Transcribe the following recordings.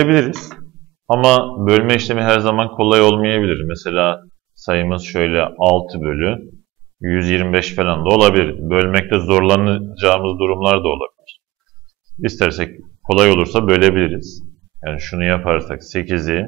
Yapabiliriz. Ama bölme işlemi her zaman kolay olmayabilir. Mesela sayımız şöyle 6 bölü 125 falan da olabilir. Bölmekte zorlanacağımız durumlar da olabilir. İstersek kolay olursa bölebiliriz. Yani şunu yaparsak 8'i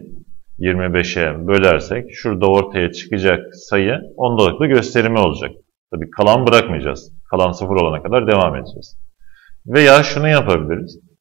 25'e bölersek şurada ortaya çıkacak sayı ondalıklı gösterimi olacak. Tabii kalan bırakmayacağız. Kalan sıfır olana kadar devam edeceğiz. Veya şunu yapabiliriz.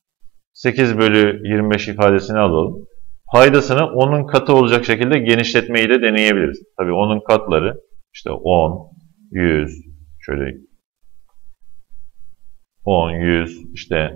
8 bölü 25 ifadesini alalım. Paydasını 10'un katı olacak şekilde genişletmeyi de deneyebiliriz. Tabii 10'un katları işte 10, 100, şöyle 10, 100, işte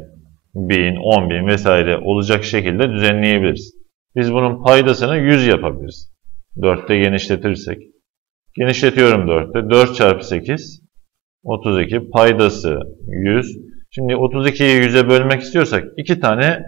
1000, 10.000 vesaire olacak şekilde düzenleyebiliriz. Biz bunun paydasını 100 yapabiliriz. 4'te genişletirsek. Genişletiyorum 4'te. 4 çarpı 8, 32. Paydası 100. Şimdi 32'yi 100'e bölmek istiyorsak iki tane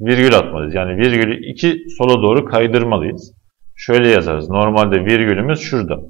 virgül atmalıyız. Yani virgülü iki sola doğru kaydırmalıyız. Şöyle yazarız. Normalde virgülümüz şurada.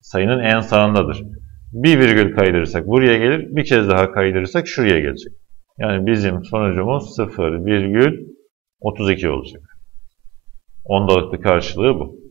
Sayının en sağındadır. Bir virgül kaydırırsak buraya gelir. Bir kez daha kaydırırsak şuraya gelecek. Yani bizim sonucumuz 0 virgül 32 olacak. Ondalıklı karşılığı bu.